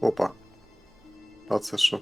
Опа. А це що?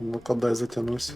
Ну-ка дай затянусь.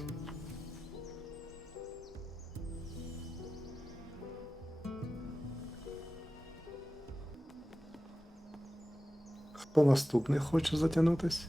Хто наступний хоче затягнутись?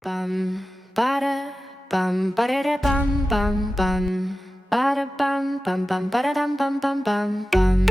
Пам пара пам парера пам пам пара пам пам пам пара пам пам пам пам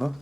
Ладно.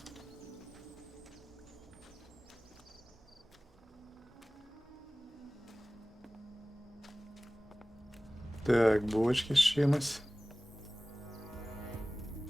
Так, булочки з чимось.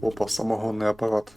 Опа, самогонний апарат.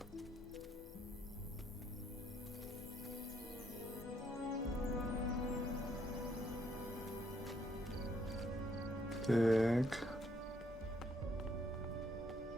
Так.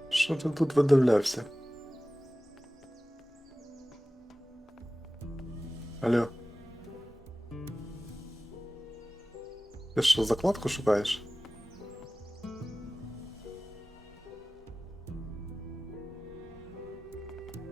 Що ти тут видивлявся? Алло. Ти що, закладку шукаєш?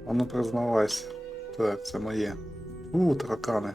А ну признавайся. Так, це моє. У, таракани.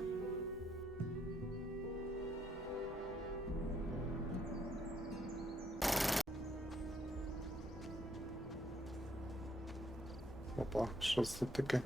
Опа, що це таке?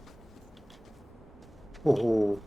Ого.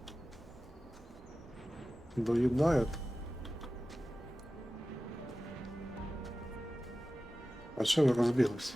Доїдають. А чого ви розбіглись?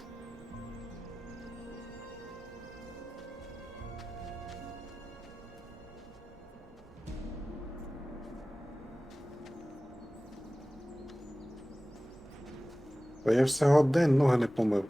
Та я всього день ноги не помив.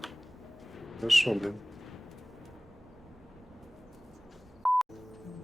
Та що, блін?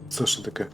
Це що таке?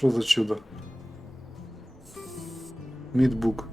Що за чудо? Мідбук.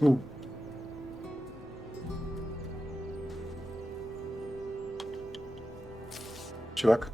Ну. Чувак.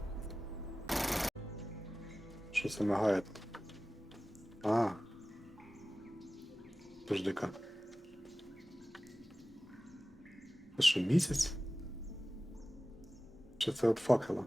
Що це мигає? А. Подожди-ка. Це що, місяць? Чи це от факела?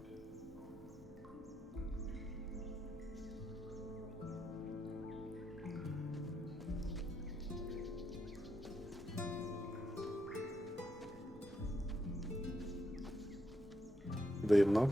Дивно.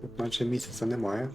Тут наче місяця немає.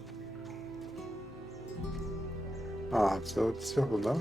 А, це от цього, да?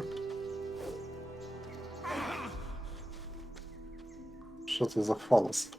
Що це за фалос?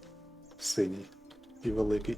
Синій і великий.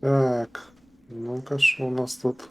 Так, ну-ка, що у нас тут?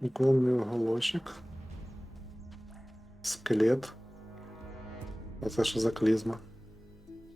Іконний оголочок. Скелет. А це що за клізма?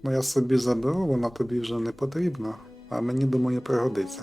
Ну я собі заберу, вона тобі вже не потрібна, а мені думаю пригодиться.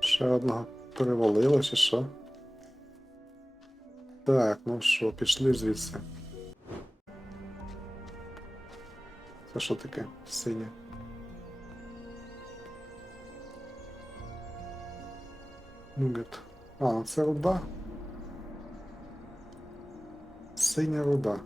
Ще одного перевалило чи що? Так, ну що, пішли звідси. Це що таке? Синє. Нугет. А, це руда. Синя руда.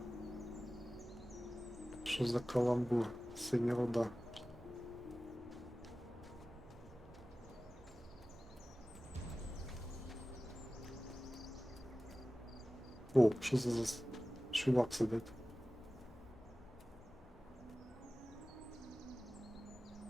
Що за каламбур? Синя руда. О, що за с- чувак сидить?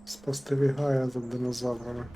Спостерігає за динозаврами.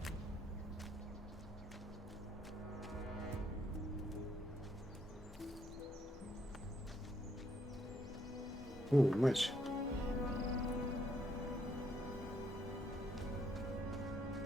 О, меч.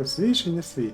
Свій не свій?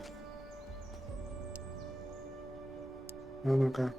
А ну-ка.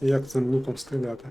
Як цим луком стріляти?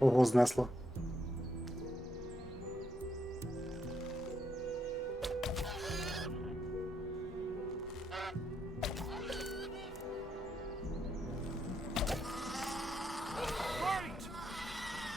Ого, знесло.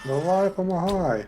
Давай, помагай.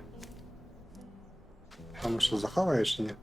А ну що, захаваєш ні? Shouldn't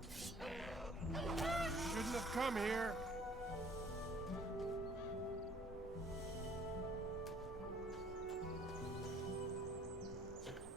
have come here.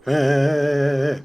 Е-е-е-е.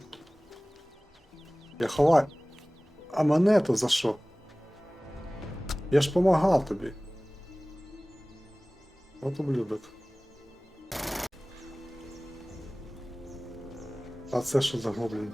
Я ховаю. А мене то за що? Я ж помагав тобі. От ублюдок. А це що за гоблін?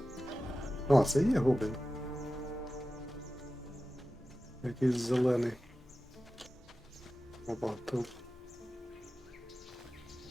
А, це є гоблін. Якийсь зелений. Опа, тут.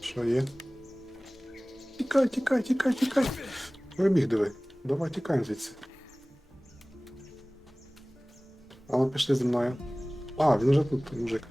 Що є? Тікай, тікай, тікай, тікай. Прибіг диви. Давай тікаємо звідси. А ну пішли зі мною. А, він вже тут, мужик.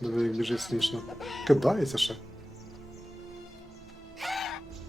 Диви, біжить смішно. Кидається ще.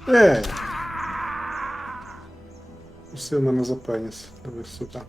Ей! Усив мене за пеніс. Диви, сука.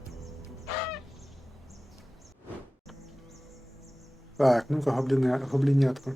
Так, ну-ка, гобліня... гоблінятко.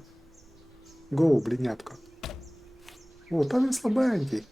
Гоу, блінятко. О, там він слабенький.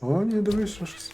О, ні, дивись, що щось.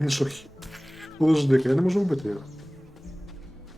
Він що, хі... Подожди, я не можу вбити його.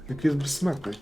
Якийсь безсмертний.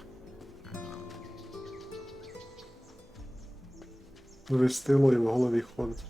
Дивись, стило і в голові ходить.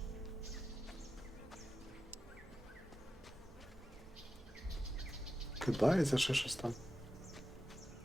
Кидається ще щось там.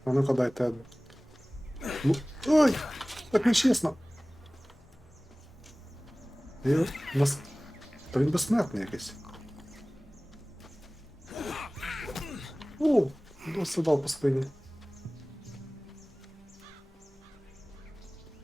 А ну-ка дайте. Ну. Ой! Так нечесно. І нас. Та він безсмертний якийсь. О! Досить дав по спині.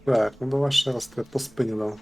Так, ну давай ще раз по спині дам.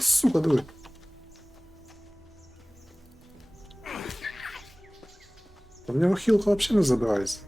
Сука, диви. Та в нього хілка взагалі не забирається.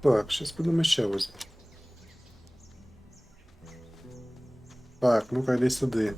Так, щас підемо ще возьму. Так, ну-ка йди сюди.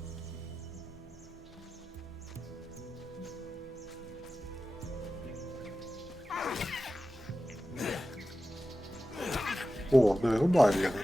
Рубай його.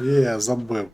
Є, забив.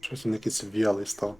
Щось він якийсь в'ялий став.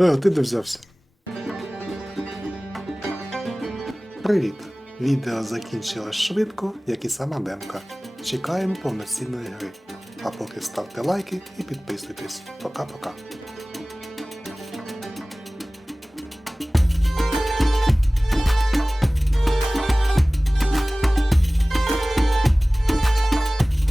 Е, ти де взявся? Привіт! Відео закінчилось швидко, як і сама демка. Чекаємо повноцінної гри. А поки ставте лайки і підписуйтесь. Пока-пока.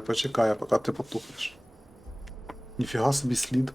Почекаю, поки ти потухнеш. Ніфіга собі слід.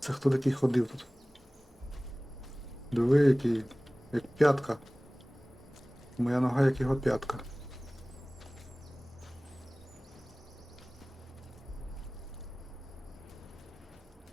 Це хто такий ходив тут? Диви, який. як п'ятка. Моя нога як його п'ятка.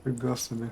Фіга собі.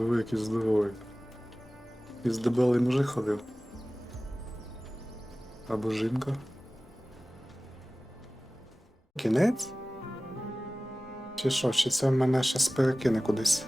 Диви, який здоровий. І здебелий мужик ходив. Або жінка. Кінець? Чи що, чи це мене щас перекине кудись?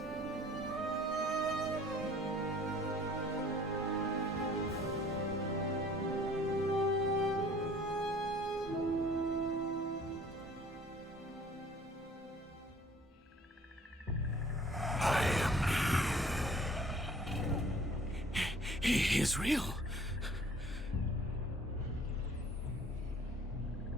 Is real.